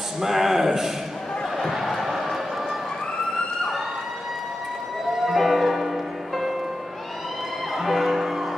smash.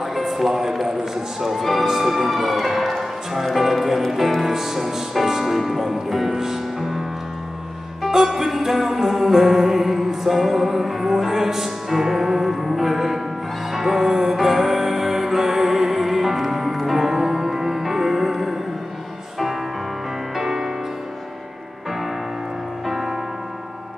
Like a fly batters itself against the window, time and again again it senselessly blunders. Up and down the length of West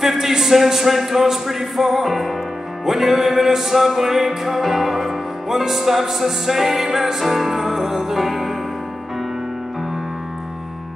50 cents rent goes pretty far when you live in a subway car. One stop's the same as another.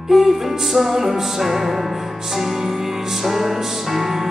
Even Son of Sam sees her sleep.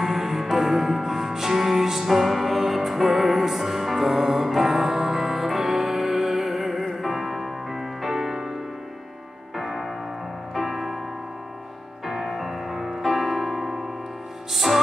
So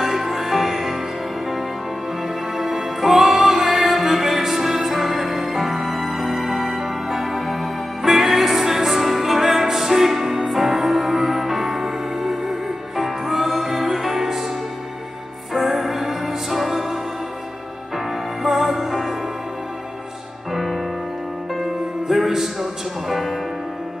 There is no tomorrow.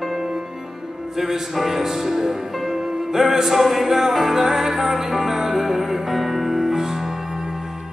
There is no yesterday. There is only now and that hardly matters.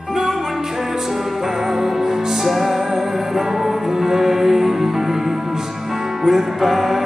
No one cares about sad old ladies with bags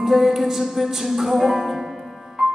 One day it gets a bit too cold,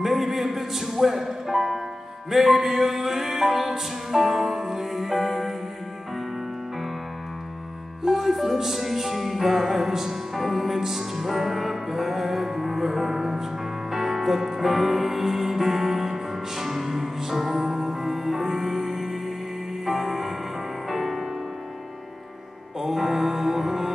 maybe a bit too wet, maybe a little but maybe